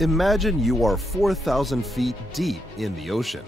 Imagine you are 4,000 feet deep in the ocean.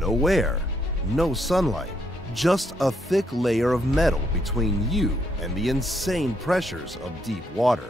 No air, no sunlight, just a thick layer of metal between you and the insane pressures of deep water.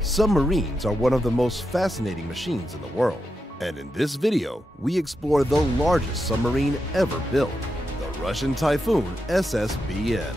Submarines are one of the most fascinating machines in the world, and in this video, we explore the largest submarine ever built, the Russian Typhoon SSBN,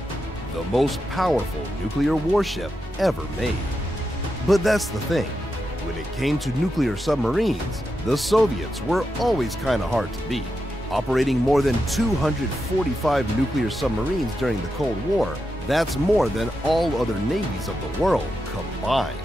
the most powerful nuclear warship ever made. But that's the thing, when it came to nuclear submarines, the Soviets were always kinda hard to beat. Operating more than 245 nuclear submarines during the Cold War, that's more than all other navies of the world combined.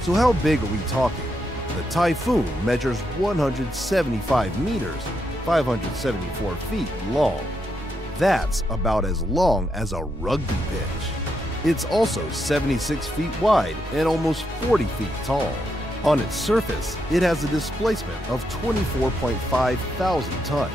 So how big are we talking? The Typhoon measures 175 meters, 574 feet long. That's about as long as a rugby pitch. It's also 76 feet wide and almost 40 feet tall. On its surface, it has a displacement of 24.5 thousand tons.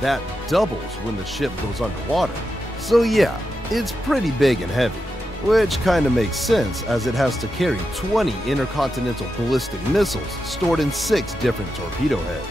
That doubles when the ship goes underwater. So yeah, it's pretty big and heavy, which kinda makes sense as it has to carry 20 intercontinental ballistic missiles stored in six different torpedo heads.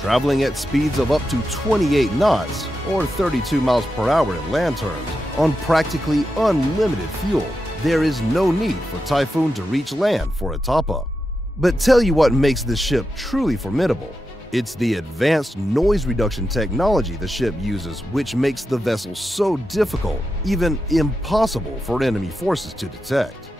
Traveling at speeds of up to 28 knots, or 32 miles per hour in land terms, on practically unlimited fuel, there is no need for Typhoon to reach land for a top-up. But tell you what makes this ship truly formidable. It's the advanced noise reduction technology the ship uses which makes the vessel so difficult, even impossible for enemy forces to detect.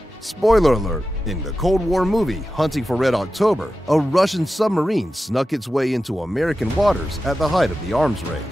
Spoiler alert, in the Cold War movie Hunting for Red October, a Russian submarine snuck its way into American waters at the height of the arms race.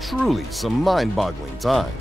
Truly some mind-boggling times.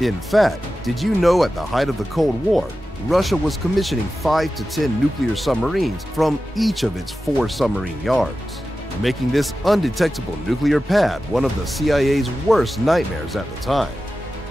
In fact, did you know at the height of the Cold War, Russia was commissioning 5 to 10 nuclear submarines from each of its four submarine yards, making this undetectable nuclear pad one of the CIA's worst nightmares at the time.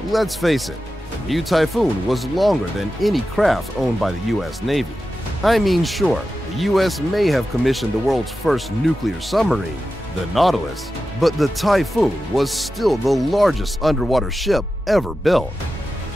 Let's face it, the new Typhoon was longer than any craft owned by the US Navy. I mean, sure, the US may have commissioned the world's first nuclear submarine, the Nautilus, but the Typhoon was still the largest underwater ship ever built.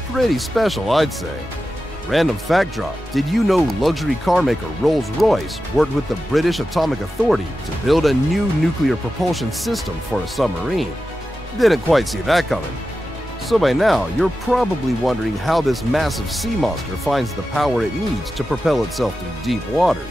Pretty special, I'd say. Random fact drop Did you know luxury car maker Rolls Royce worked with the British Atomic Authority to build a new nuclear propulsion system for a submarine? Didn't quite see that coming. So by now, you're probably wondering how this massive sea monster finds the power it needs to propel itself through deep waters.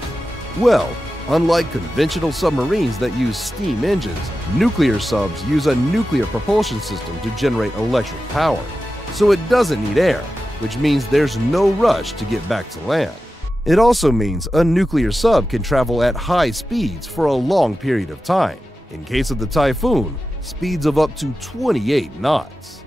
Well, unlike conventional submarines that use steam engines, nuclear subs use a nuclear propulsion system to generate electric power. So it doesn't need air, which means there's no rush to get back to land. It also means a nuclear sub can travel at high speeds for a long period of time. In case of the Typhoon, speeds of up to 28 knots.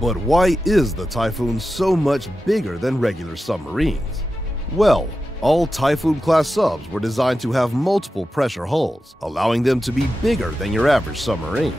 But why is the Typhoon so much bigger than regular submarines? Well, all Typhoon class subs were designed to have multiple pressure hulls, allowing them to be bigger than your average submarine.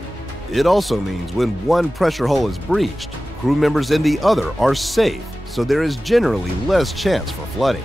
It also means when one pressure hull is breached, crew members in the other are safe, so there is generally less chance for flooding.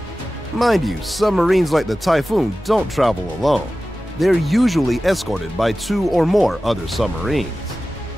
Mind you, submarines like the Typhoon don't travel alone. They're usually escorted by two or more other submarines.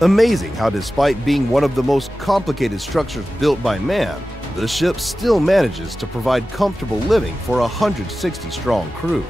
Amazing how despite being one of the most complicated structures built by man, the ship still manages to provide comfortable living for a 160 strong crew.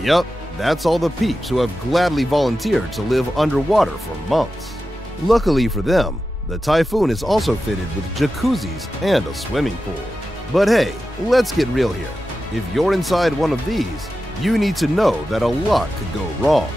Yup, that's all the peeps who have gladly volunteered to live underwater for months. Luckily for them, the Typhoon is also fitted with jacuzzis and a swimming pool. But hey, let's get real here. If you're inside one of these, you need to know that a lot could go wrong.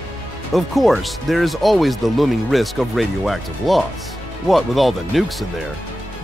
Of course, there is always the looming risk of radioactive loss. What with all the nukes in there?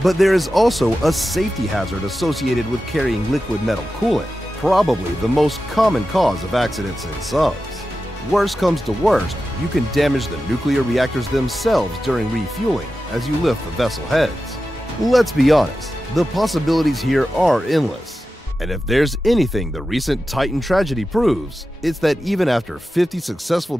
But there is also a safety hazard associated with carrying liquid metal coolant, probably the most common cause of accidents in subs. Worst comes to worst, you can damage the nuclear reactors themselves during refueling as you lift the vessel heads. Let's be honest, the possibilities here are endless. And if there's anything the recent Titan tragedy proves, it's that even after 50 successful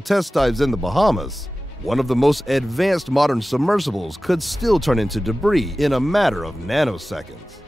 test dives in the Bahamas, one of the most advanced modern submersibles could still turn into debris in a matter of nanoseconds.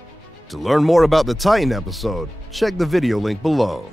To learn more about the Titan episode, check the video link below.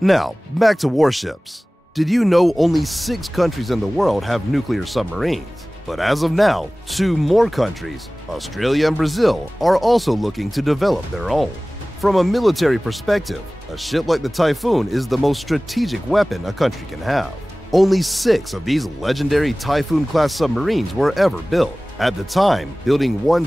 Now, back to warships. Did you know only six countries in the world have nuclear submarines? But as of now, two more countries, Australia and Brazil, are also looking to develop their own. From a military perspective, a ship like the Typhoon is the most strategic weapon a country can have. Only six of these legendary Typhoon class submarines were ever built. At the time, building one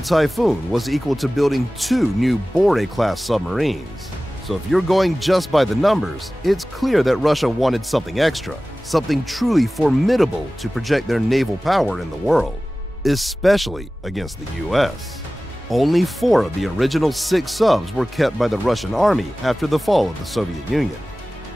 Typhoon was equal to building two new Borei class submarines. So if you're going just by the numbers, it's clear that Russia wanted something extra, something truly formidable to project their naval power in the world, especially against the US. Only four of the original six subs were kept by the Russian army after the fall of the Soviet Union.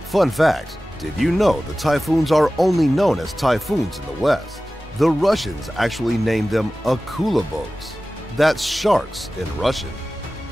Fun fact did you know the Typhoons are only known as Typhoons in the West? The Russians actually named them Akula boats. That's sharks in Russian.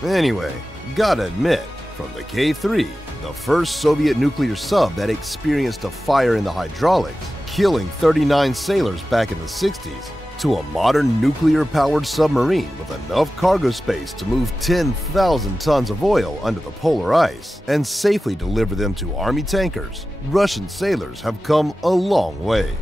Anyway, gotta admit, from the K 3, the first Soviet nuclear sub that experienced a fire in the hydraulics, killing 39 sailors back in the 60s, to a modern nuclear powered submarine with enough cargo space to move 10,000 tons of oil under the polar ice and safely deliver them to Army tankers, Russian sailors have come a long way.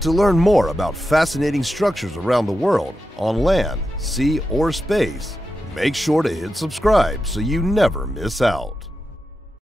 To learn more about fascinating structures around the world, on land, sea, or space, make sure to hit subscribe so you never miss out.